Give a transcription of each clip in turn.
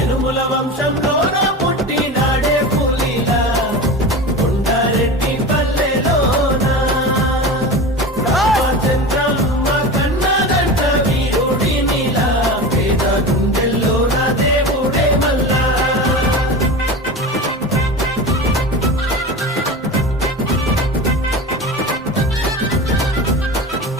ఇరుముల వంశంలోన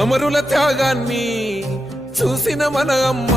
అమరుల త్యాగాన్ని చూసిన మన అమ్మ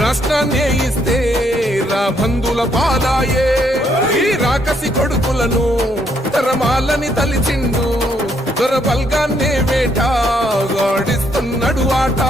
రాష్ట్రాన్ని ఇస్తే రా బంధుల పాదాయే. ఈ రాకసి కొడుకులను తరమాలని తలిచిండు దొర బల్గాన్నే వేట గాడిస్తున్నాడు ఆట.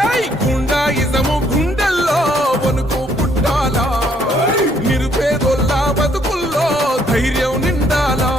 ఏయ్ గుండాయిజము గుండెల్లో వణుకు పుట్టాలా. నిరుపేదొల్లా బతుకుల్లో ధైర్యం నిండాలా.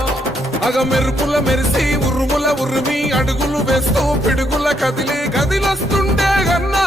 అగ మెరుపుల మెరిసి ఉరుము ఉరిమి అడుగులు వేస్తూ పిడుగుల కదిలి గదిలొస్తుండే గన్నా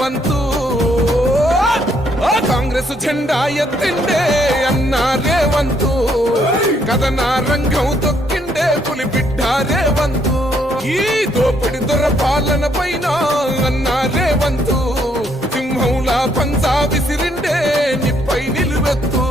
వంతు కాంగ్రెస్ జెండా ఎత్తిండే అన్నా వంతు కథన రంగం తొక్కిండే పులి బిడ్డారే వంతు ఈ దోపిడి దొర పాలన పైన అన్నా వంతు సింహంలా పంచా విసిరిండే నిప్పై నిలువెత్తు.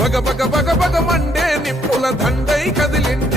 బగ బగ బగ బగ మండే నిప్పుల దండై కదిలిండే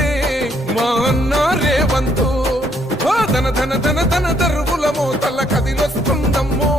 ధన ధన ధన దర్వులమో తల కదిలొస్తుందమ్మో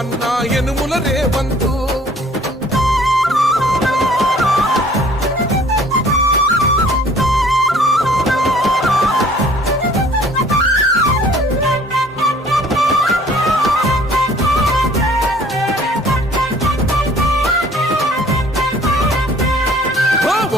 అన్నా ఎనుముల రేవంతు.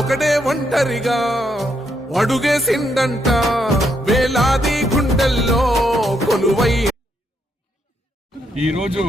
ఒకడే ఒంటరిగా అడుగేసిండంట. సిండంటా గుండెల్లో కొలువై ఈరోజు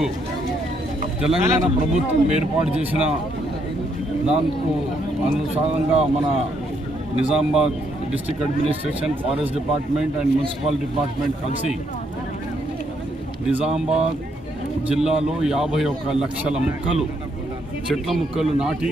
తెలంగాణ ప్రభుత్వం ఏర్పాటు చేసిన దానికి అనుసారంగా మన Nizamabad district administration forest department and municipal department కలిసి నిజామాబాద్ జిల్లాలో యాభై ఒక్క లక్షల ముక్కలు చెట్ల ముక్కలు నాటి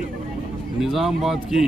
నిజామాబాద్కి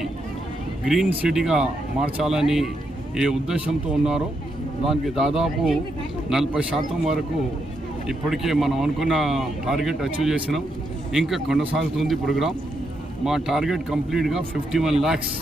గ్రీన్ సిటీగా మార్చాలని ఏ ఉద్దేశంతో ఉన్నారో దానికి దాదాపు నలభై శాతం వరకు ఇప్పటికే మనం అనుకున్న టార్గెట్ అచీవ్ చేసినాం. ఇంకా కొనసాగుతుంది ప్రోగ్రాం. మా టార్గెట్ కంప్లీట్గా ఫిఫ్టీ వన్ ల్యాక్స్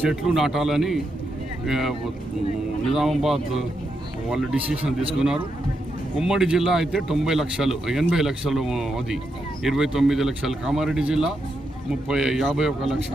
చెట్లు నాటాలని నిజామాబాద్ వాళ్ళు డిసిషన్ తీసుకున్నారు. ఉమ్మడి జిల్లా అయితే తొంభై లక్షలు ఎనభై లక్షలు అది. ఇరవై తొమ్మిది లక్షలు కామారెడ్డి జిల్లా ముప్పై యాభై ఒక లక్ష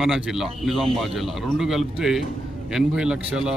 మన జిల్లా నిజామాబాద్ జిల్లా. రెండు కలిపితే ఎనభై లక్షల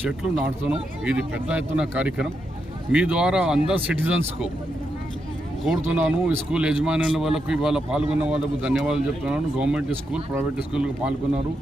చెట్లు నాటుతున్నాం. ఇది పెద్ద ఎత్తున కార్యక్రమం. మీ ద్వారా అందరు సిటిజన్స్కు కోరుతున్నాను స్కూల్ యజమానుల వాళ్ళకు ఇవాళ పాల్గొన్న వాళ్ళకు ధన్యవాదాలు చెప్తున్నాను. గవర్నమెంట్ స్కూల్ ప్రైవేట్ స్కూల్కి పాల్గొన్నారు.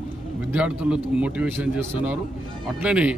విద్యార్థులతో మోటివేషన్ చేస్తున్నారు. అట్లనే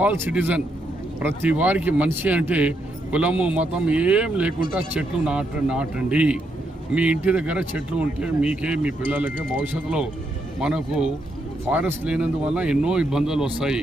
ఆల్ సిటిజన్ ప్రతి వారికి మనిషి అంటే కులము మతం ఏం లేకుండా చెట్లు నాట నాటండి. మీ ఇంటి దగ్గర చెట్లు ఉంటే మీకే మీ పిల్లలకే భవిష్యత్తులో మనకు ఫారెస్ట్ లేనందువల్ల ఎన్నో ఇబ్బందులు వస్తాయి.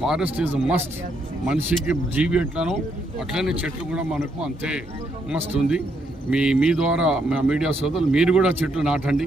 ఫారెస్ట్ ఈజ్ మస్ట్ మనిషికి జీవి ఎట్లనో అట్లనే చెట్లు కూడా మనకు అంతే మస్ట్ ఉంది. మీ మీ ద్వారా మా మీడియా సోదరులు మీరు కూడా చెట్లు నాటండి.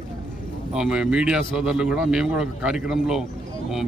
మీడియా సోదరులు కూడా మేము కూడా ఒక కార్యక్రమంలో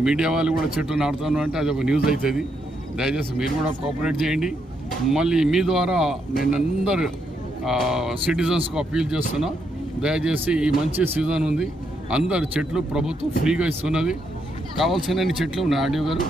మీడియా వాళ్ళు కూడా చెట్లు నాటుతాను అంటే అది ఒక న్యూస్ అవుతుంది దయచేసి మీరు కూడా కోఆపరేట్ చేయండి. మళ్ళీ మీ ద్వారా నేను అందరు సిటిజన్స్కు అప్పీల్ చేస్తున్నా. దయచేసి ఈ మంచి సీజన్ ఉంది. అందరు చెట్లు ప్రభుత్వం ఫ్రీగా ఇస్తున్నది. కావాల్సిన చెట్లు ఉన్నాయి. ఆడియో గారు?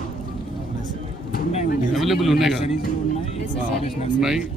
అవైలబుల్ ఉన్నాయి కదా? ఉన్నాయి.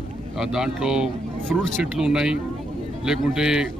దాంట్లో ఫ్రూట్స్ చెట్లు ఉన్నాయి. లేకుంటే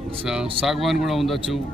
సాగవాన్ కూడా ఉండొచ్చు.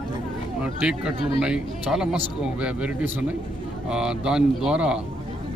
టేక్ కట్లు ఉన్నాయి. చాలా మస్క్ వెరైటీస్ ఉన్నాయి. దాని ద్వారా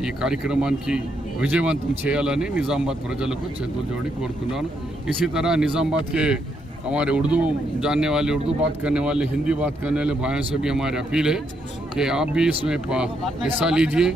ఈ కార్యక్రమానికి విజయవంతం చేయాలని నిజామాబాద్ ప్రజలకు చేతులు జోడి కోరుకున్నాను ఇసీ తరహా నిజామాబాద్కే हमारे उर्दू जानने वाले उर्दू बात करने वाले हिंदी बात करने वाले भाइयों से भी हमारी अपील है कि आप भी इसमें हिस्सा लीजिए।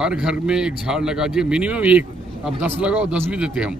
हर घर में एक झाड़ लगा दिए मिनिमम एक आप दस लगाओ दस भी देते हम।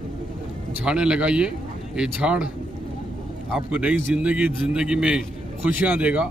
झाड़ें लगाइए। ये झाड़ आपको नई ज़िंदगी ज़िंदगी में खुशियाँ देगा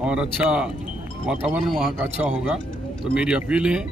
और अच्छा वातावरण वहाँ का अच्छा होगा। तो मेरी अपील है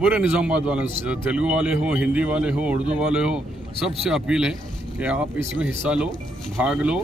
पूरे निज़ामाबाद वाले से, तेलुगु वाले हो हिंदी वाले हो उर्दू वाले हो सबसे अपील है कि आप इसमें हिस्सा लो, भाग लो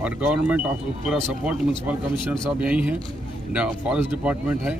और गवर्नमेंट आपको पूरा सपोर्ट म्यूनसिपल कमिश्नर साहब यहीं हैं फॉरेस्ट डिपार्टमेंट है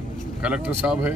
कलेक्टर साहब है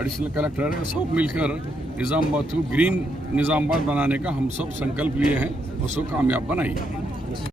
एडिशनल कलेक्टर है, सब मिलकर निज़ामबाद को ग्रीन निज़ामबाद बनाने का हम सब संकल्प लिए हैं उसको कामयाब बनाइए।